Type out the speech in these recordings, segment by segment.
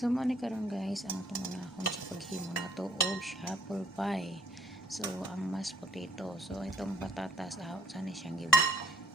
So mo ni karon guys ang itong unahon sa paghimo na to og apple pie. So ang mashed potato. So itong patatas out sa ni siyang gibo.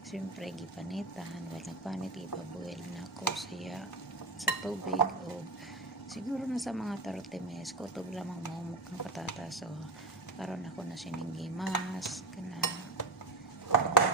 Siyempre gipanitan, wala nagpanit ipabuel na ko siya sa tubig o siguro na sa mga 30 minutes ko to lamang mahumok ang patatas. So karon ako na sining gimas kana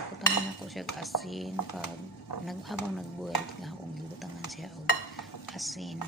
kutangan ako siya asin pag nag, habang nagbuel nga akong gibutangan siya og asin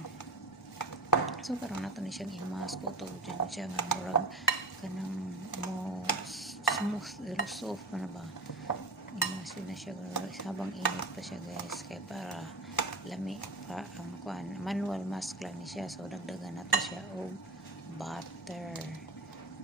so karon nato ni siyang imas ko to dyan siya nga murag kanang mo smooth pero soft na ba? Imas na siya habang init pa siya guys. Kay para lami pa ang kuan manual mask lang ni siya. So dagdagan nato siya og butter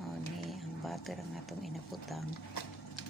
o ni ang butter ang atong inaputang.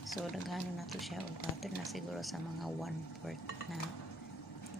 So daghanon nato siya og butter na siguro sa mga 1 4 na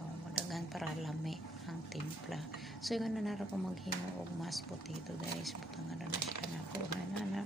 o daghan para lami ang timpla. So yung na nara ko maghimo og mashed potato guys. Butangan na na siya na na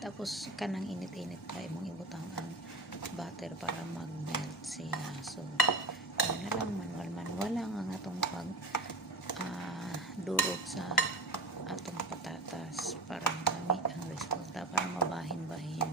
tapos kanang init-init pa imong ibutang ang butter para mag-melt siya. So na lang manual manual lang ang atong pag uh, durog sa atong patatas para dami ang resulta para mabahin-bahin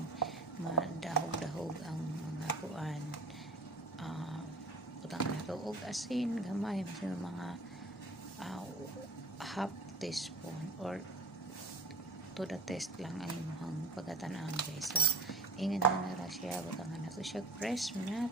madahog-dahog ang mga kuan uh, utang na to og asin gamay mga uh, half teaspoon or to the test lang ay imong pagkatanaan guys so ingan na na siya butangan na to siya fresh na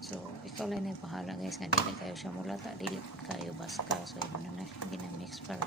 so ikaw lang na bahala guys nga dili kayo siya mulata dili kayo baska so imo na na ginamix para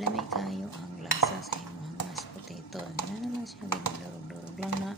lami kayo ang lasa sa imong mashed potato na na lang siya ginadurog-durog lang na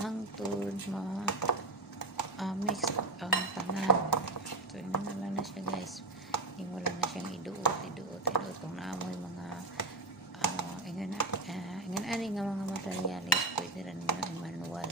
hangtod ma uh, mix ang tanan so ina na lang na siya guys. Imo lang na siyang iduot iduot iduot. Kung naamoy mga uh, ingan uh, ingan ani nga mga materialis pwede rin mo i-manual.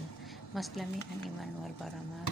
Mas lami ang i-manual para mag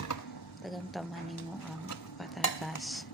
tagamtaman nimo ang patatas.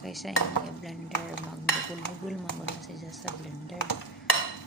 Kaysa yung i-blender magbugul-bugul magula siya sa blender.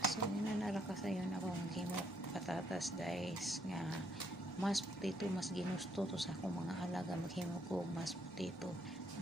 So ninanara ka sa yun ako. Maghimo patatas guys nga mas potato mas ginusto to sa akong mga alaga. Maghimo ko mas potato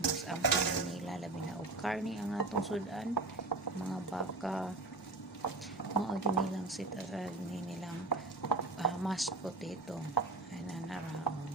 mas ampang nila. Labi na og karni ang atong sudan. Mga baka mao yun nilang sit aside ni nilang uh, mashed potato. Ay nanaraon.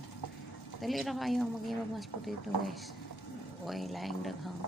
Dali ra kayo maghimo mashed potato guys. Way laing daghang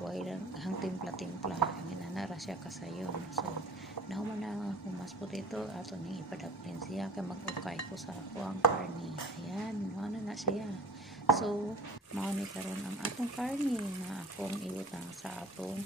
way daghang timpla-timpla. Ginanara siya kasayon so nahuman na ako mas potato ato ning ipadaplin siya kay mag-ukay ko sa ako ang karni. Ayan mana na siya. So mao ni karon ang atong karni na akong iutang sa atong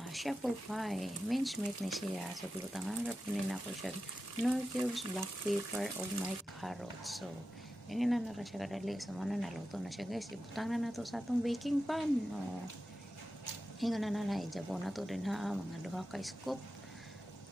uh, shepherd pie. Mince meat ni siya. So gibutangan ra pinin ako siya nor cubes black pepper o my carrots so Ingin na na siya kadali. So, mana naluto na siya guys. Ibutang na nato sa atong baking pan. O, hinga na na. Ijabo na to din ha. Mga duha ka scoop.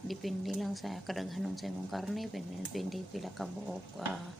Depende lang sa kadaghanon sa imong karne. Depende pila ka buok. Uh,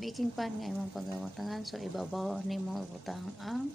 baking pan nga imong pagawatangan. So, ibabaw ni mo ibutang ang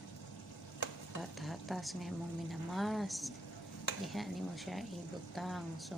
patatas nga imong minamas. Diha ni mo siya ibutang. So,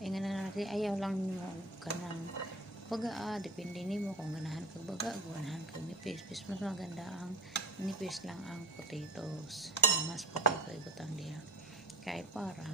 inga na na Ayaw lang mo kanang baga ah, depende nimo kung ganahan kag baga ganahan kag nipis. Pis mas maganda ang nipis lang ang potatoes. Mas potato ibutang diha. Kay para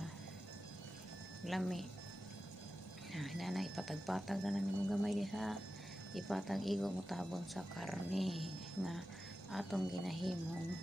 lami. Na inana ipatag-patag na nimo gamay diha. Ipatag igo mo tabon sa karne nga atong ginahimong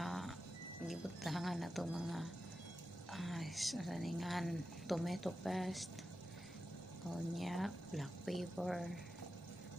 ah gibutahangan na to mga ah, saningan tomato paste niya black pepper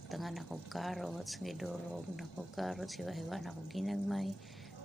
tangan ako carrots gidurog na ko carrots iwa-iwa na ko ginagmay.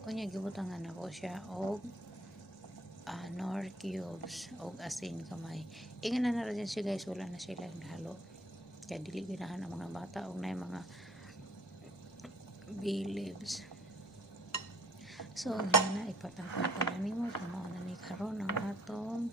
Kunya gibutangan ako siya og uh, nor cubes og asin kamay. Ingan na na rin siya guys wala na sila halo kaya dili ginahan ang mga bata og na mga bay leaves. So na ipatang-patang na nimo kamo na ni karon ang atong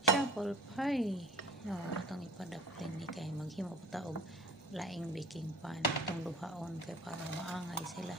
shuffle pie no atong ipadaplin ni kay maghimo ta og laing baking pan atong duhaon kay para maangay sila.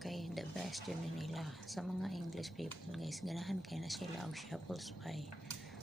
Kay the best yun nila. Sa mga English people guys ganahan kay na sila og shepherd's pie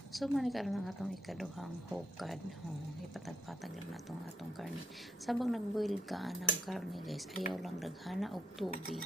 so man karon ang atong ikaduhang hukad. Oh, ipatag-patag lang natong atong karne. Sabang nagboil ka ng karne guys ayaw lang daghana og tubig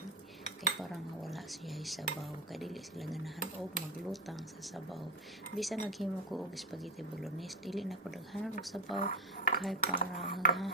kay para nga wala siya sabaw. Kay dili sila ganahan og maglutang sa sabaw. Bisan naghimo ko og spaghetti bolognese dili na ko daghanon og sabaw. Kay para nga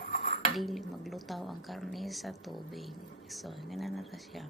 dili maglutaw ang karne sa tubig. So ganana na siya.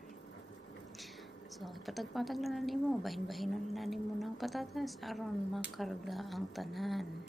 So, patag-patag na nimo, bahin-bahinon na nimo ng patatas. Aron makarga ang tanan.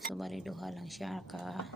So, bali duha lang siya ka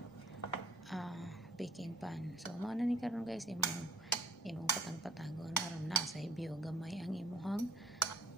ah, baking pan. So, mao na ni karon guys imong imong patang-patagon aron na sa ibyo gamay ang imuhang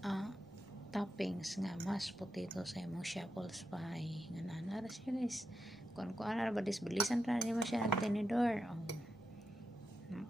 ah, toppings nga mashed potato sa imong shuffles pie. Nga na siya guys. Kung kuan na ba disbilisan ra nimo siya ng tinidor. Oh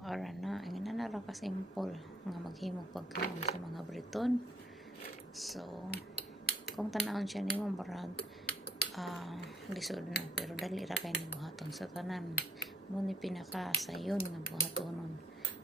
ora na ang ina na ra ka simple nga maghimog pagkaon sa mga Briton so kung tanawon siya nimo barag ah lisod na pero dali ra kay ni buhaton sa tanan mo ni pinaka sayon nga buhatonon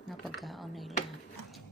nga pagkaon nila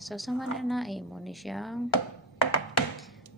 so sa mana na eh mo ni siyang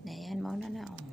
Ayan, mo na na oh.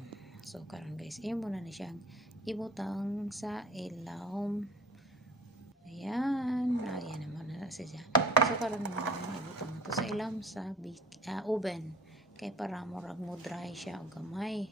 so karon guys imo na ni siyang ibutang sa ilawom Ayan. Ayan naman na siya. So, karon naman ang ibutang ito sa ilam sa uh, oven. Kay para murag mo dry siya o gamay.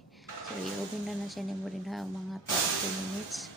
So, i-oven na na siya ni mo rin ha, mga 30 minutes.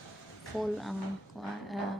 Full ang uh,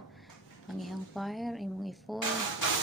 ang ihang fire. Imong i-full.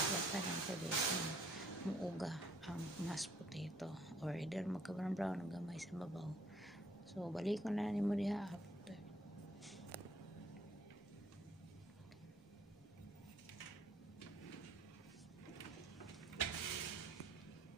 Basta lang sa base na muuga ang mashed potato. Or either magka-brown brown ang gamay sa babaw. So, balik ko na ni mo diha after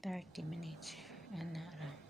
30 minutes ana ra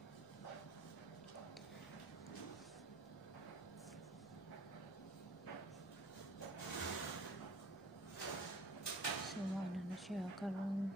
siya karon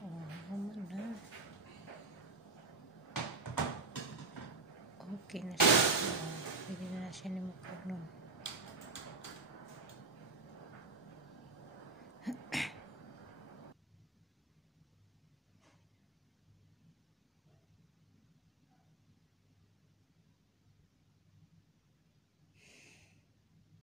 oh naman na okay na siya oh, pwede na na siya ni mo karon